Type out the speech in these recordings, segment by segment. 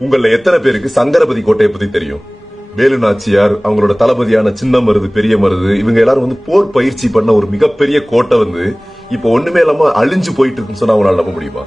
உங்கள எத்தனை பேருக்கு சங்கரபதி கோட்டையை பத்தி தெரியும்? வேலு நாச்சியார் அவங்களோட தளபதியான சின்ன மருது பெரிய மருது இவங்க எல்லாரும் வந்து போர் பயிற்சி பண்ண ஒரு மிகப்பெரிய கோட்டை வந்து இப்ப ஒண்ணுமே இல்லாம அழிஞ்சு போயிட்டு இருக்குன்னு சொன்னா அவங்களால நம்ப முடியுமா?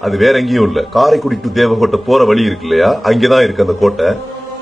அது வேற எங்கேயும் இல்ல. காரைக்குடி டு தேவகோட்டை போற வழி இருக்கு இல்லையா? அங்கேதான் இருக்கு அந்த கோட்டை.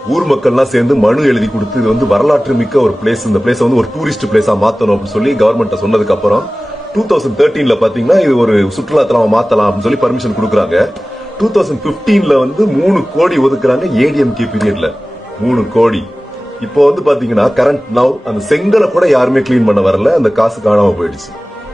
ஊர் மக்கள்லாம் சேர்ந்து மனு எழுதி கொடுத்து இது வந்து வரலாற்று மிக்க ஒரு பிளேஸ் இந்த பிளேஸ் வந்து ஒரு டூரிஸ்ட் பிளேஸா மாத்தணும் அப்படின்னு சொல்லி கவர்மெண்ட் சொன்னதுக்கு அப்புறம் டூ தௌசண்ட் தேர்ட்டீன்ல பாத்தீங்கன்னா இது ஒரு சுற்றுலா மாத்தலாம் அப்படின்னு சொல்லி பர்மிஷன் கொடுக்குறாங்க. டூ தௌசண்ட் பிப்டீன்ல வந்து மூணு கோடி ஒதுக்குறாங்க ஏடிஎம்கே பீரியட்ல. மூணு கோடி. இப்போ வந்து பாத்தீங்கன்னா கரண்ட் நவ் அந்த செங்கலை கூட யாருமே க்ளீன் பண்ண வரல. அந்த காசு காணாம போயிடுச்சு.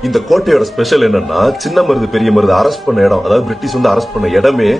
இந்த கோட்டையோட ஸ்பெஷல் என்னன்னா சின்ன மருது பெரிய மருது அரெஸ்ட் பண்ண இடம் அதாவது பிரிட்டிஷ் வந்து அரெஸ்ட் பண்ண இடமே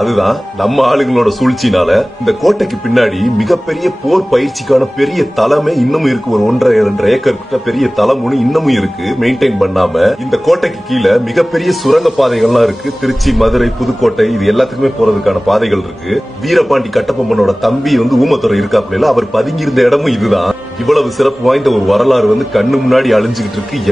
அதுதான் நம்ம ஆளுங்களோட சூழ்ச்சினால இந்த கோட்டைக்கு பின்னாடி மிகப்பெரிய போர் பயிற்சிக்கான பெரிய தளமே இன்னமும் இருக்கு. ஒரு ஒன்றரை ரெண்டு ஏக்கர் கிட்ட பெரிய தளம் ஒன்று இன்னமும் இருக்கு. மெயின்டைன் பண்ணாம இந்த கோட்டைக்கு கீழே மிகப்பெரிய சுரங்க பாதைகள்லாம் இருக்கு. திருச்சி மதுரை புதுக்கோட்டை இது எல்லாத்துக்குமே போறதுக்கான பாதைகள் இருக்கு. வீரபாண்டி கட்டபொம்மனோட தம்பி வந்து ஊமத்துறை இருக்காப்புல அவர் பதுங்கியிருந்த இடமும் இதுதான். இவ்வளவு சிறப்பு வாய்ந்த ஒரு வரலாறு வந்து கண்ணு முன்னாடி அழிஞ்சுகிட்டு இருக்கு.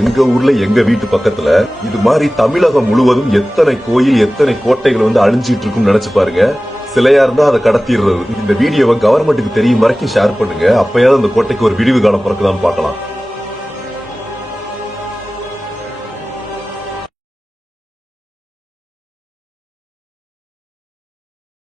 எங்க ஊர்ல எங்க வீட்டு பக்கத்துல. இது மாதிரி தமிழகம் முழுவதும் எத்தனை கோயில் எத்தனை கோட்டைகள் வந்து அழிஞ்சிட்டு இருக்கும்னு நினைச்சு பாருங்க. சிலையா இருந்தா அதை கடத்திடுறது. இந்த வீடியோவை கவர்மெண்ட்டுக்கு தெரியும் வரைக்கும் ஷேர் பண்ணுங்க. அப்பயாவது அந்த கோட்டைக்கு ஒரு விடிவு காலம் பிறக்குதான்னு பார்க்கலாம்.